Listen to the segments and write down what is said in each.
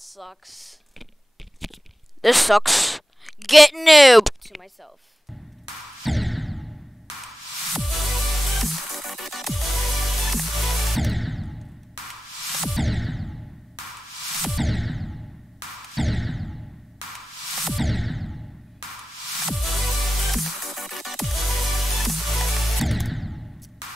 sucks. This sucks. Get noob to myself.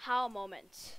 How moment.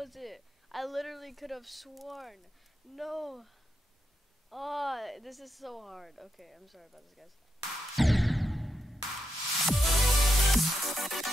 Was it. I literally could have sworn. No. Oh, this is so hard. Okay, I'm sorry about this, guys.